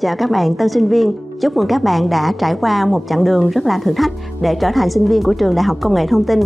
Chào các bạn tân sinh viên, chúc mừng các bạn đã trải qua một chặng đường rất là thử thách để trở thành sinh viên của trường Đại học Công nghệ Thông tin.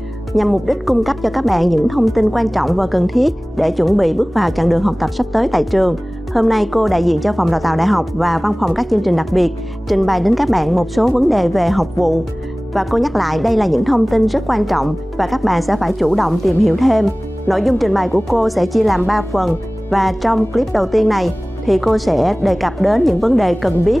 Nhằm mục đích cung cấp cho các bạn những thông tin quan trọng và cần thiết để chuẩn bị bước vào chặng đường học tập sắp tới tại trường. Hôm nay cô đại diện cho phòng đào tạo đại học và văn phòng các chương trình đặc biệt trình bày đến các bạn một số vấn đề về học vụ. Và cô nhắc lại đây là những thông tin rất quan trọng và các bạn sẽ phải chủ động tìm hiểu thêm. Nội dung trình bày của cô sẽ chia làm 3 phần và trong clip đầu tiên này thì cô sẽ đề cập đến những vấn đề cần biết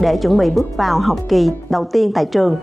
để chuẩn bị bước vào học kỳ đầu tiên tại trường.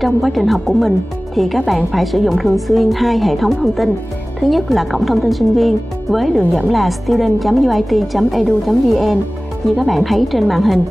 Trong quá trình học của mình thì các bạn phải sử dụng thường xuyên hai hệ thống thông tin. Thứ nhất là cổng thông tin sinh viên với đường dẫn là student.uit.edu.vn như các bạn thấy trên màn hình.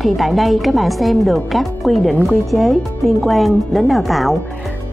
Thì tại đây các bạn xem được các quy định quy chế liên quan đến đào tạo,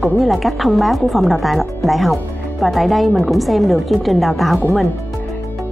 cũng như là các thông báo của phòng đào tạo đại học và tại đây mình cũng xem được chương trình đào tạo của mình.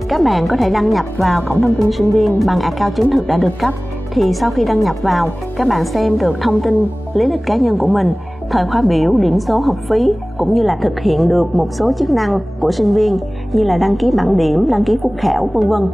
Các bạn có thể đăng nhập vào cổng thông tin sinh viên bằng account chứng thực đã được cấp. Thì sau khi đăng nhập vào, các bạn xem được thông tin lý lịch cá nhân của mình, thời khóa biểu, điểm số học phí, cũng như là thực hiện được một số chức năng của sinh viên như là đăng ký bảng điểm, đăng ký phúc khảo, vân vân.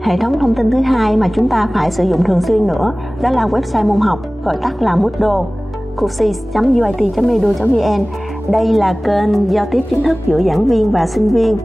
Hệ thống thông tin thứ hai mà chúng ta phải sử dụng thường xuyên nữa, đó là website môn học, gọi tắt là Moodle courses.uit.edu.vn đây là kênh giao tiếp chính thức giữa giảng viên và sinh viên.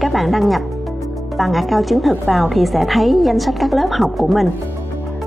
Các bạn đăng nhập bằng account chứng thực vào thì sẽ thấy danh sách các lớp học của mình.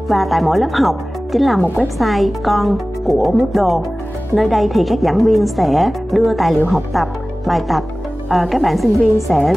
Và tại mỗi lớp học chính là một website con của Moodle. Nơi đây thì các giảng viên sẽ đưa tài liệu học tập bài tập à, các bạn sinh viên sẽ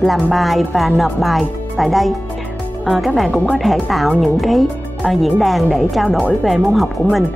làm bài và nộp bài tại đây. À, các bạn cũng có thể tạo những cái à, diễn đàn để trao đổi về môn học của mình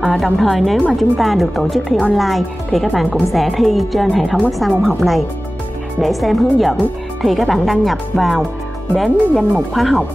à, đồng thời nếu mà chúng ta được tổ chức thi online thì các bạn cũng sẽ thi trên hệ thống website môn học này. Để xem hướng dẫn thì các bạn đăng nhập vào đến danh mục khóa học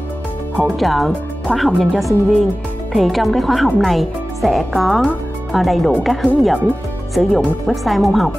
hỗ trợ khóa học dành cho sinh viên. Thì trong cái khóa học này sẽ có ờ, đầy đủ các hướng dẫn sử dụng website môn học.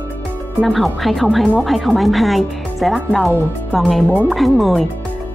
Năm học 2021-2022 sẽ bắt đầu vào ngày 4 tháng 10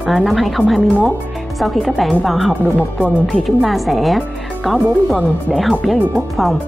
ờ, năm 2021 sau khi các bạn vào học được một tuần thì chúng ta sẽ có 4 tuần để học giáo dục quốc phòng.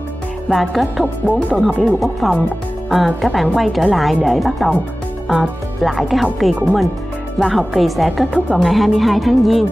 Và kết thúc 4 tuần học giáo dục quốc phòng à, các bạn quay trở lại để bắt đầu à, lại cái học kỳ của mình. Và học kỳ sẽ kết thúc vào ngày 22 tháng Giêng.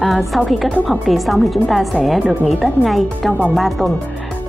À, sau khi kết thúc học kỳ xong thì chúng ta sẽ được nghỉ Tết ngay trong vòng 3 tuần.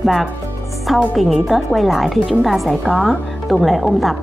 Và sau kỳ nghỉ Tết quay lại thì chúng ta sẽ có tuần lễ ôn tập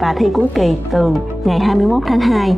và thi cuối kỳ từ ngày 21 tháng 2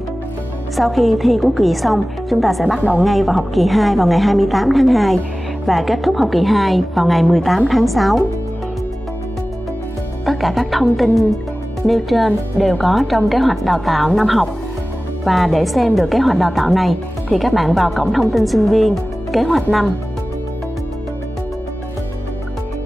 sau khi thi cuối kỳ xong, chúng ta sẽ bắt đầu ngay vào học kỳ 2 vào ngày 28 tháng 2 và kết thúc học kỳ 2 vào ngày 18 tháng 6. Tất cả các thông tin nêu trên đều có trong kế hoạch đào tạo năm học. Và để xem được kế hoạch đào tạo này thì các bạn vào cổng thông tin sinh viên kế hoạch năm.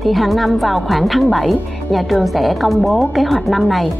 Thì hàng năm vào khoảng tháng 7 nhà trường sẽ công bố kế hoạch năm này.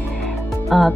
À,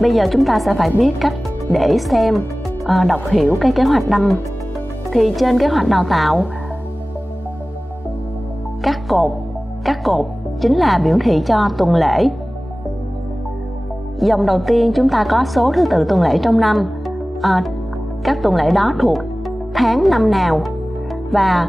bây giờ chúng ta sẽ phải biết cách để xem à, đọc hiểu cái kế hoạch năm. Thì trên kế hoạch đào tạo các cột các cột chính là biểu thị cho tuần lễ. Dòng đầu tiên chúng ta có số thứ tự tuần lễ trong năm. À, các tuần lễ đó thuộc tháng năm nào? Và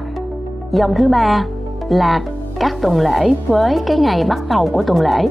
dòng thứ ba là các tuần lễ với cái ngày bắt đầu của tuần lễ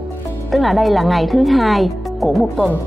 tức là đây là ngày thứ hai của một tuần.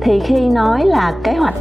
Thì khi nói là kế hoạch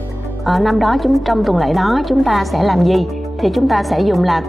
ở năm đó chúng trong tuần lễ đó chúng ta sẽ làm gì? Thì chúng ta sẽ dùng là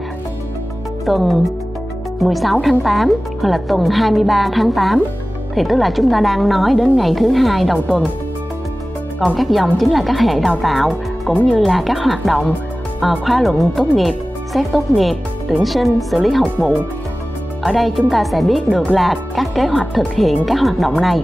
tuần 16 tháng 8 hoặc là tuần 23 tháng 8 thì tức là chúng ta đang nói đến ngày thứ hai đầu tuần. Còn các dòng chính là các hệ đào tạo cũng như là các hoạt động uh, khóa luận tốt nghiệp xét tốt nghiệp tuyển sinh xử lý học vụ. Ở đây chúng ta sẽ biết được là các kế hoạch thực hiện các hoạt động này.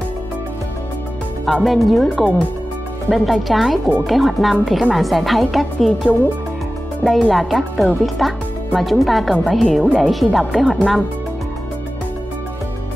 Ở bên dưới cùng bên tay trái của kế hoạch năm thì các bạn sẽ thấy các ghi chú. Đây là các từ viết tắt mà chúng ta cần phải hiểu để khi đọc kế hoạch năm.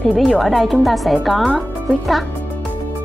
Thì ví dụ ở đây chúng ta sẽ có viết tắt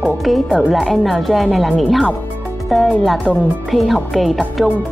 của ký tự là NG này là nghỉ học T là tuần thi học kỳ tập trung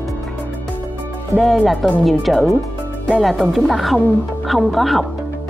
D là tuần dự trữ đây là tuần chúng ta không không có học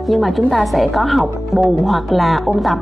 nhưng mà chúng ta sẽ có học bù hoặc là ôn tập.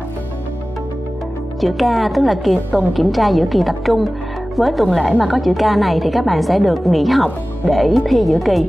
Chữ K tức là kỳ, tuần kiểm tra giữa kỳ tập trung. Với tuần lễ mà có chữ K này thì các bạn sẽ được nghỉ học để thi giữa kỳ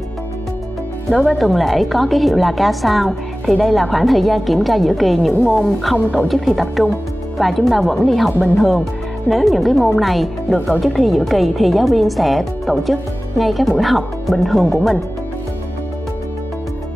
đối với tuần lễ có ký hiệu là K sao thì đây là khoảng thời gian kiểm tra giữa kỳ những môn không tổ chức thi tập trung. Và chúng ta vẫn đi học bình thường. Nếu những cái môn này được tổ chức thi giữa kỳ thì giáo viên sẽ tổ chức ngay các buổi học bình thường của mình.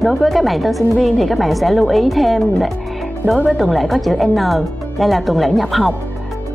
Đối với các bạn tân sinh viên thì các bạn sẽ lưu ý thêm đối với tuần lễ có chữ N đây là tuần lễ nhập học.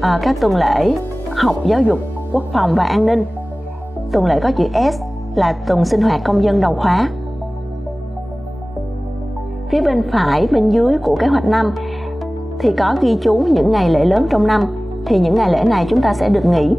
À, các tuần lễ học giáo dục quốc phòng và an ninh. Tuần lễ có chữ S là tuần sinh hoạt công dân đầu khóa phía bên phải bên dưới của kế hoạch năm thì có ghi chú những ngày lễ lớn trong năm. Thì những ngày lễ này chúng ta sẽ được nghỉ.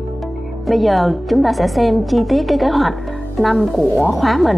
Bây giờ chúng ta sẽ xem chi tiết cái kế hoạch năm của khóa mình.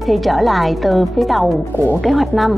Thì trở lại từ phía đầu của kế hoạch năm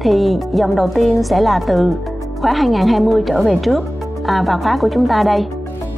thì dòng đầu tiên sẽ là từ khóa 2020 trở về trước à, và khóa của chúng ta đây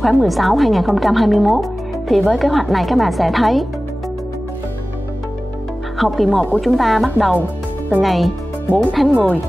khóa 16 2021 thì với kế hoạch này các bạn sẽ thấy học kỳ 1 của chúng ta bắt đầu từ ngày 4 tháng 10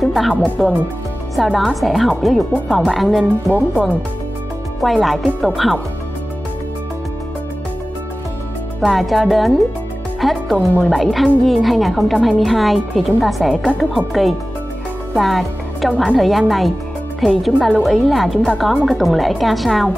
chúng ta học một tuần, sau đó sẽ học giáo dục quốc phòng và an ninh 4 tuần. Quay lại tiếp tục học. Và cho đến hết tuần 17 tháng Giêng 2022 thì chúng ta sẽ kết thúc học kỳ. Và trong khoảng thời gian này thì chúng ta lưu ý là chúng ta có một cái tuần lễ ca sao.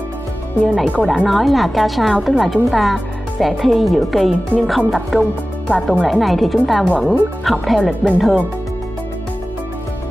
Như nãy cô đã nói là ca sao tức là chúng ta sẽ thi giữa kỳ nhưng không tập trung. Và tuần lễ này thì chúng ta vẫn học theo lịch bình thường.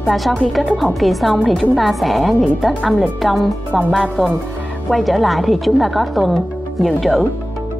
Và sau khi kết thúc học kỳ xong thì chúng ta sẽ nghỉ Tết âm lịch trong vòng 3 tuần. Quay trở lại thì chúng ta có tuần dự trữ.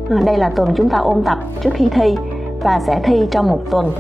À, đây là tuần chúng ta ôn tập trước khi thi và sẽ thi trong một tuần.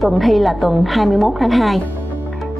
Tuần thi là tuần 21 tháng 2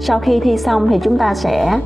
sau khi thi xong thì chúng ta sẽ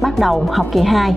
bắt đầu học kỳ 2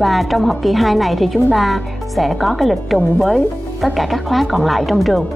và trong học kỳ 2 này thì chúng ta sẽ có cái lịch trùng với tất cả các khóa còn lại trong trường.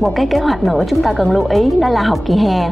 Một cái kế hoạch nữa chúng ta cần lưu ý đó là học kỳ hè.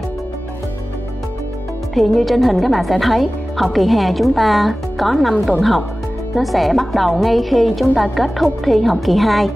Thì như trên hình các bạn sẽ thấy học kỳ hè chúng ta có 5 tuần học. Nó sẽ bắt đầu ngay khi chúng ta kết thúc thi học kỳ 2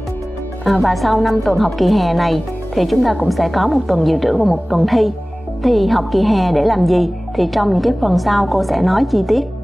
à, và sau 5 tuần học kỳ hè này thì chúng ta cũng sẽ có một tuần dự trữ và một tuần thi. Thì học kỳ hè để làm gì? Thì trong những cái phần sau cô sẽ nói chi tiết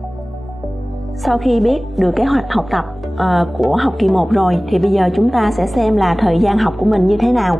sau khi biết được kế hoạch học tập uh, của học kỳ 1 rồi thì bây giờ chúng ta sẽ xem là thời gian học của mình như thế nào.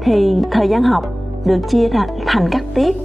Thì thời gian học được chia thành các tiết.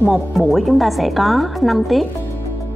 Một buổi chúng ta sẽ có 5 tiết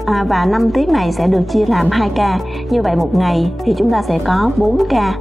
à, và 5 tiết này sẽ được chia làm 2 ca. Như vậy một ngày thì chúng ta sẽ có 4 ca.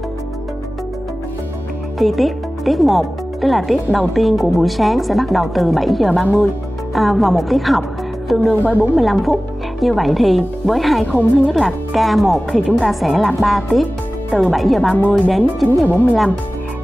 Thì tiết tiết 1 tức là tiết đầu tiên của buổi sáng sẽ bắt đầu từ 7 giờ 30 à, vào một tiết học tương đương với 45 phút như vậy thì với hai khung, thứ nhất là K1 thì chúng ta sẽ là 3 tiết từ 7 giờ 30 đến 9 giờ 45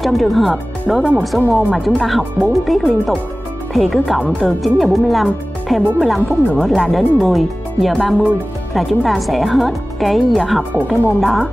trong trường hợp đối với một số môn mà chúng ta học 4 tiết liên tục thì cứ cộng từ 9 giờ 45 thêm 45 phút nữa là đến 10 giờ 30 là chúng ta sẽ hết cái giờ học của cái môn đó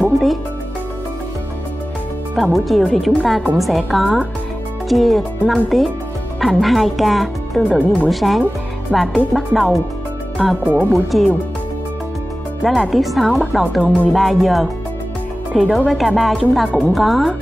4 tiết. Và buổi chiều thì chúng ta cũng sẽ có chia 5 tiết thành 2 ca tương tự như buổi sáng và tiết bắt đầu à, của buổi chiều. Đó là tiết 6 bắt đầu từ 13 giờ. Thì đối với K3 chúng ta cũng có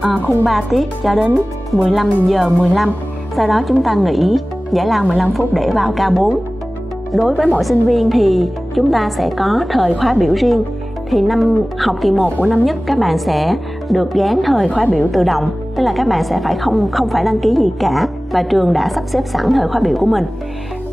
à, khung 3 tiết cho đến 15 giờ 15 sau đó chúng ta nghỉ giải lao 15 phút để vào K4 đối với mỗi sinh viên thì chúng ta sẽ có thời khóa biểu riêng. Thì năm học kỳ 1 của năm nhất các bạn sẽ được gán thời khóa biểu tự động. Tức là các bạn sẽ phải không không phải đăng ký gì cả và trường đã sắp xếp sẵn thời khóa biểu của mình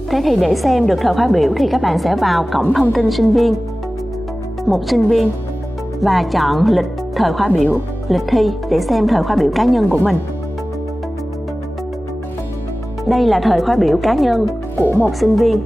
thế thì để xem được thời khóa biểu thì các bạn sẽ vào cổng thông tin sinh viên. Một sinh viên. Và chọn lịch thời khóa biểu lịch thi để xem thời khóa biểu cá nhân của mình. Đây là thời khóa biểu cá nhân của một sinh viên.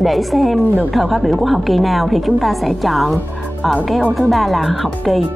Để xem được thời khóa biểu của học kỳ nào thì chúng ta sẽ chọn ở cái ô thứ ba là học kỳ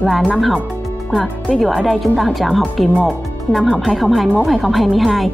và năm học. À, ví dụ ở đây chúng ta chọn học kỳ 1 năm học 2021 2022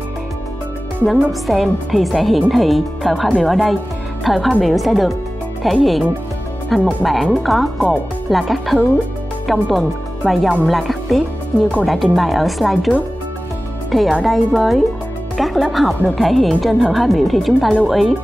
nhấn nút xem thì sẽ hiển thị thời khóa biểu ở đây. Thời khóa biểu sẽ được thể hiện thành một bảng có cột là các thứ trong tuần và dòng là các tiết như cô đã trình bày ở slide trước. Thì ở đây với các lớp học được thể hiện trên thời khóa biểu thì chúng ta lưu ý.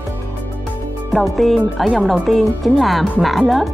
Đầu tiên ở dòng đầu tiên chính là mã lớp.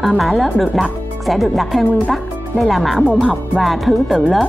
À, mã lớp được đặt sẽ được đặt theo nguyên tắc. Đây là mã môn học và thứ tự lớp.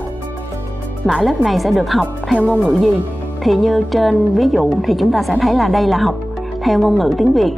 Mã lớp này sẽ được học theo ngôn ngữ gì? Thì như trên ví dụ thì chúng ta sẽ thấy là đây là học theo ngôn ngữ tiếng việt.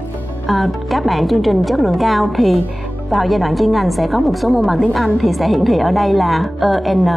À, các bạn chương trình chất lượng cao thì vào giai đoạn chuyên ngành sẽ có một số môn bằng tiếng anh thì sẽ hiển thị ở đây là en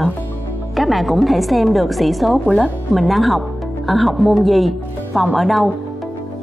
các bạn cũng thể xem được sĩ số của lớp mình đang học. À, học môn gì phòng ở đâu.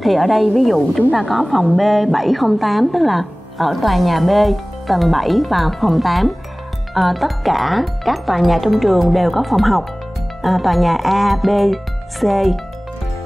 Thì ở đây ví dụ chúng ta có phòng B708 tức là ở tòa nhà B tầng 7 và phòng 8 à, tất cả các tòa nhà trong trường đều có phòng học. À, tòa nhà A, B, C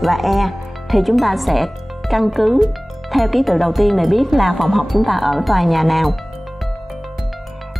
và E thì chúng ta sẽ căn cứ theo ký tự đầu tiên để biết là phòng học chúng ta ở tòa nhà nào.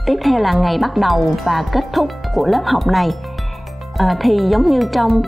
Tiếp theo là ngày bắt đầu và kết thúc của lớp học này. À, thì giống như trong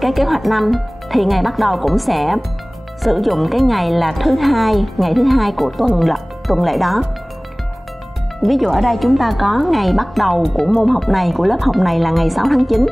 cái kế hoạch năm thì ngày bắt đầu cũng sẽ sử dụng cái ngày là thứ hai ngày thứ hai của tuần lệ, tuần lễ đó. Ví dụ ở đây chúng ta có ngày bắt đầu của môn học này của lớp học này là ngày 6 tháng 9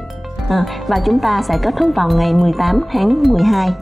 à, và chúng ta sẽ kết thúc vào ngày 18 tháng 12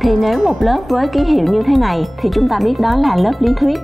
thì nếu một lớp với ký hiệu như thế này thì chúng ta biết đó là lớp lý thuyết.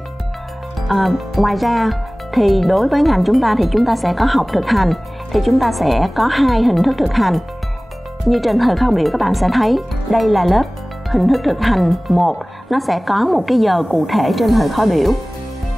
À, ngoài ra thì đối với ngành chúng ta thì chúng ta sẽ có học thực hành thì chúng ta sẽ có hai hình thức thực hành. Như trên thời khóa biểu các bạn sẽ thấy đây là lớp hình thức thực hành một nó sẽ có một cái giờ cụ thể trên thời khóa biểu.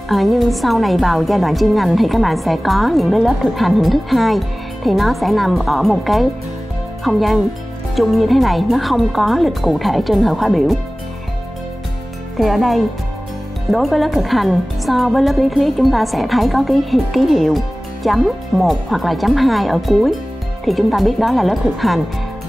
À, nhưng sau này vào giai đoạn chuyên ngành thì các bạn sẽ có những cái lớp thực hành hình thức hai thì nó sẽ nằm ở một cái không gian chung như thế này, nó không có lịch cụ thể trên thời khóa biểu. Thì ở đây, đối với lớp thực hành, so với lớp lý thuyết, chúng ta sẽ thấy có cái ký hiệu chấm 1 hoặc là chấm 2 ở cuối. Thì chúng ta biết đó là lớp thực hành,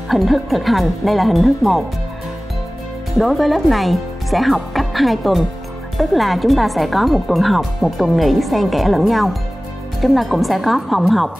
hình thức thực hành, đây là hình thức 1 đối với lớp này, sẽ học cách 2 tuần, tức là chúng ta sẽ có một tuần học, một tuần nghỉ xen kẽ lẫn nhau. Chúng ta cũng sẽ có phòng học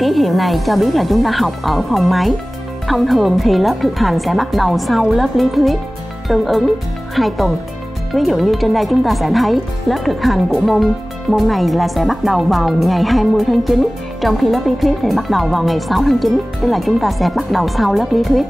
ký hiệu này cho biết là chúng ta học ở phòng máy. Thông thường thì lớp thực hành sẽ bắt đầu sau lớp lý thuyết, tương ứng 2 tuần. Ví dụ như trên đây chúng ta sẽ thấy lớp thực hành của môn môn này là sẽ bắt đầu vào ngày 20 tháng 9 trong khi lớp lý thuyết thì bắt đầu vào ngày 6 tháng 9 tức là chúng ta sẽ bắt đầu sau lớp lý thuyết.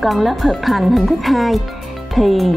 Còn lớp thực hành hình thức 2 thì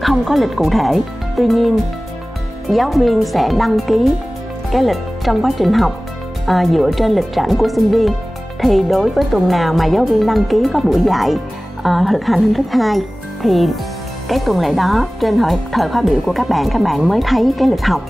không có lịch cụ thể, tuy nhiên giáo viên sẽ đăng ký cái lịch trong quá trình học à, dựa trên lịch rảnh của sinh viên thì đối với tuần nào mà giáo viên đăng ký có buổi dạy à, thực hành hình thức 2 thì cái tuần lễ đó trên thời, thời khóa biểu của các bạn các bạn mới thấy cái lịch học.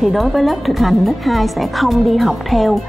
Thì đối với lớp thực hành hình thức 2 sẽ không đi học theo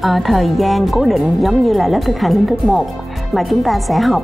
à, thời gian cố định giống như là lớp thực hành hình thức 1 mà chúng ta sẽ học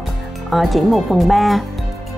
à, chỉ 1 phần 3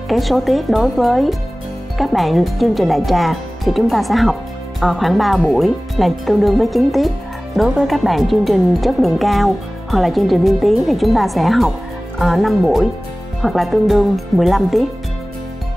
cái số tiết đối với các bạn chương trình đại trà thì chúng ta sẽ học uh, khoảng 3 buổi là tương đương với 9 tiết đối với các bạn chương trình chất lượng cao hoặc là chương trình tiên tiến thì chúng ta sẽ học ờ, uh, 5 buổi hoặc là tương đương 15 tiết.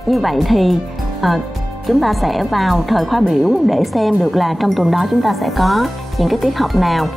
Như vậy thì uh, chúng ta sẽ vào thời khóa biểu để xem được là trong tuần đó chúng ta sẽ có những cái tiết học nào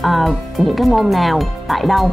uh, những cái môn nào tại đâu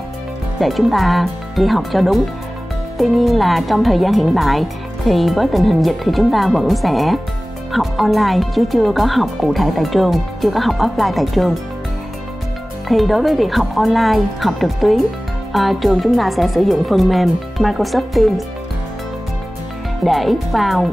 để chúng ta đi học cho đúng. Tuy nhiên là trong thời gian hiện tại thì với tình hình dịch thì chúng ta vẫn sẽ học online chứ chưa có học cụ thể tại trường chưa có học offline tại trường thì đối với việc học online học trực tuyến à, trường chúng ta sẽ sử dụng phần mềm Microsoft Teams. Để vào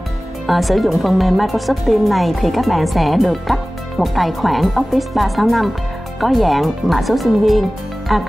à, sử dụng phần mềm Microsoft Teams này thì các bạn sẽ được cấp một tài khoản Office 365 có dạng mã số sinh viên a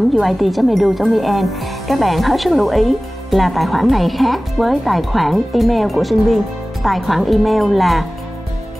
ms.uit.edu.vn các bạn hết sức lưu ý là tài khoản này khác với tài khoản email của sinh viên. Tài khoản email là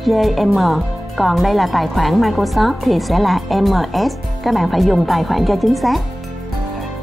gm còn đây là tài khoản Microsoft thì sẽ là ms các bạn phải dùng tài khoản cho chính xác.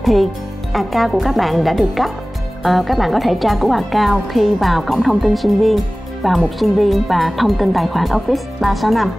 Thì account của các bạn đã được cấp. À, các bạn có thể tra cứu account khi vào cổng thông tin sinh viên vào mục sinh viên và thông tin tài khoản Office 365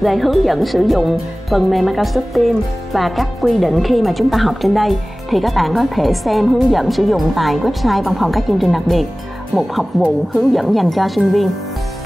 về hướng dẫn sử dụng phần mềm Microsoft Teams và các quy định khi mà chúng ta học trên đây thì các bạn có thể xem hướng dẫn sử dụng tại website văn phòng các chương trình đặc biệt mục học vụ hướng dẫn dành cho sinh viên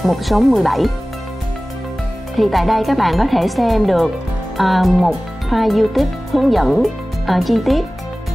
mục số 17 thì tại đây các bạn có thể xem được uh, một file YouTube hướng dẫn uh, chi tiết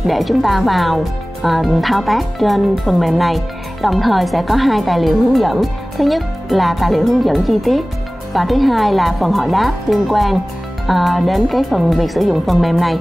để chúng ta vào uh, thao tác trên phần mềm này. Đồng thời sẽ có hai tài liệu hướng dẫn. Thứ nhất là tài liệu hướng dẫn chi tiết và thứ hai là phần hỏi đáp liên quan à, đến cái phần việc sử dụng phần mềm này.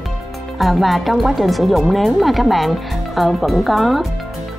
À, và trong quá trình sử dụng nếu mà các bạn à, vẫn có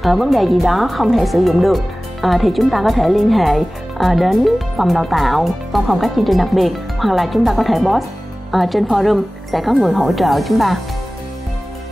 à, vấn đề gì đó không thể sử dụng được à, thì chúng ta có thể liên hệ à, đến phòng đào tạo văn phòng các chương trình đặc biệt hoặc là chúng ta có thể post à, ờ, trên forum sẽ có người hỗ trợ chúng ta.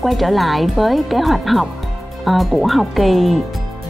Quay trở lại với kế hoạch học à, của học kỳ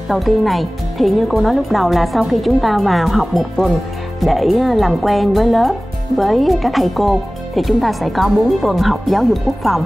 đầu tiên này thì như cô nói lúc đầu là sau khi chúng ta vào học một tuần để làm quen với lớp với các thầy cô thì chúng ta sẽ có 4 tuần học giáo dục quốc phòng.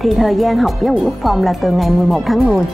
Thì thời gian học giáo dục quốc phòng là từ ngày 11 tháng 10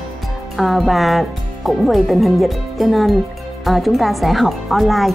à, và cũng vì tình hình dịch cho nên à, chúng ta sẽ học online.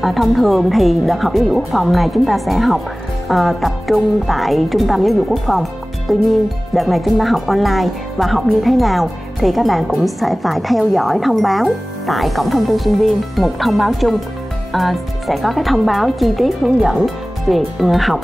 À, thông thường thì đợt học giáo dục quốc phòng này chúng ta sẽ học à, tập trung tại trung tâm giáo dục quốc phòng. Tuy nhiên đợt này chúng ta học online và học như thế nào thì các bạn cũng sẽ phải theo dõi thông báo tại cổng thông tin sinh viên một thông báo chung. À, sẽ có cái thông báo chi tiết hướng dẫn việc ừ, học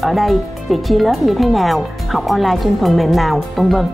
ở đây việc chia lớp như thế nào học online trên phần mềm nào vân vân.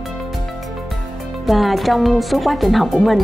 Và trong suốt quá trình học của mình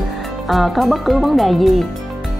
uh, có bất cứ vấn đề gì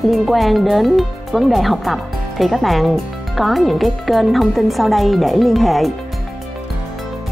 liên quan đến vấn đề học tập thì các bạn có những cái kênh thông tin sau đây để liên hệ.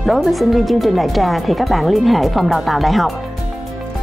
Đối với sinh viên chương trình đại trà thì các bạn liên hệ phòng đào tạo đại học.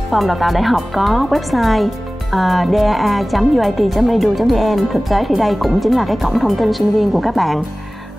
Phòng đào tạo đại học có website ờ, uh, daa.uit.edu.vn e thực tế thì đây cũng chính là cái cổng thông tin sinh viên của các bạn.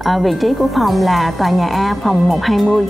Uh, vị trí của phòng là tòa nhà A phòng 120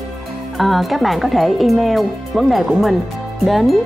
uh, các bạn có thể email vấn đề của mình đến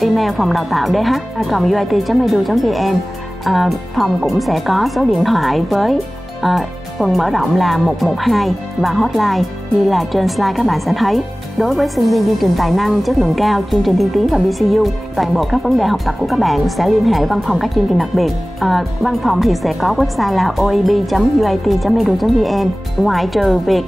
email phòng đào tạo dh.uit.edu.vn à, ờ, phòng cũng sẽ có số điện thoại với à, phần mở rộng là 112 và hotline như là trên slide các bạn sẽ thấy. Đối với sinh viên chương trình tài năng chất lượng cao, chương trình tiên tiến và BCU, toàn bộ các vấn đề học tập của các bạn sẽ liên hệ văn phòng các chương trình đặc biệt. À, văn phòng thì sẽ có website là oeb.uit.edu.vn. Ngoại trừ việc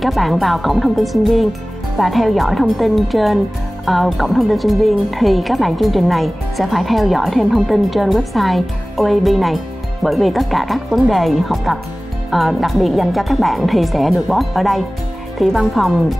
các bạn vào cổng thông tin sinh viên và theo dõi thông tin trên uh, cổng thông tin sinh viên thì các bạn chương trình này sẽ phải theo dõi thêm thông tin trên website OAB này bởi vì tất cả các vấn đề học tập uh, đặc biệt dành cho các bạn thì sẽ được post ở đây. Thì văn phòng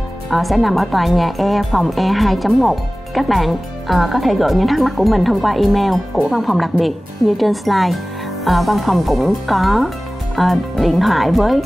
uh, sẽ nằm ở tòa nhà E phòng E 2.1 các bạn uh, có thể gửi những thắc mắc của mình thông qua email của văn phòng đặc biệt như trên slide. Uh, văn phòng cũng có uh, điện thoại với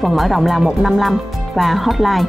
phần mở rộng là 155 và hotline.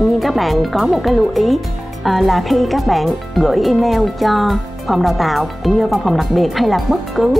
Nhưng các bạn có một cái lưu ý à, là khi các bạn gửi email cho phòng đào tạo cũng như văn phòng đặc biệt hay là bất cứ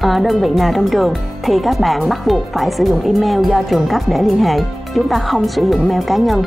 à, đơn vị nào trong trường thì các bạn bắt buộc phải sử dụng email do trường cấp để liên hệ. Chúng ta không sử dụng mail cá nhân.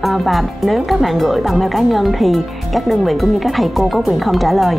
À, và nếu các bạn gửi bằng mail cá nhân thì các đơn vị cũng như các thầy cô có quyền không trả lời.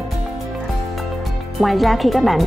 Ngoài ra khi các bạn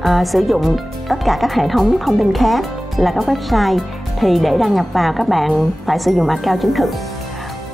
à, sử dụng tất cả các hệ thống thông tin khác là các website thì để đăng nhập vào các bạn phải sử dụng account chứng thực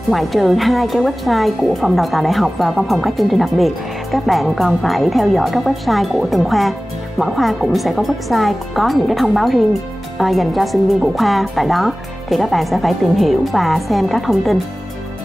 ngoại trừ hai cái website của phòng đào tạo đại học và văn phòng các chương trình đặc biệt các bạn còn phải theo dõi các website của từng khoa. Mỗi khoa cũng sẽ có website có những cái thông báo riêng à, dành cho sinh viên của khoa. Tại đó thì các bạn sẽ phải tìm hiểu và xem các thông tin.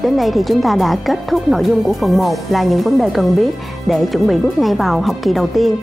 Đến đây thì chúng ta đã kết thúc nội dung của phần 1 là những vấn đề cần biết để chuẩn bị bước ngay vào học kỳ đầu tiên.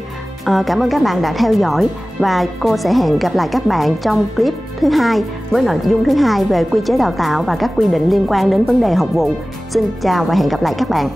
À, cảm ơn các bạn đã theo dõi và cô sẽ hẹn gặp lại các bạn trong clip thứ hai với nội dung thứ hai về quy chế đào tạo và các quy định liên quan đến vấn đề học vụ. Xin chào và hẹn gặp lại các bạn.